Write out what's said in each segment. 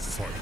Fight.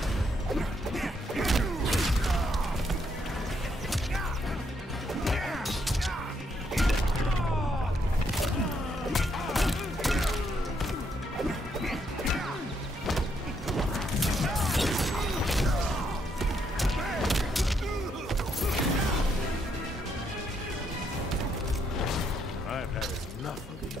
Enough of you.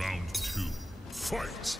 Round two. Fight.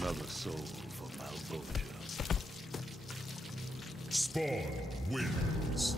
Another soul for Malvolia. Spawn wins.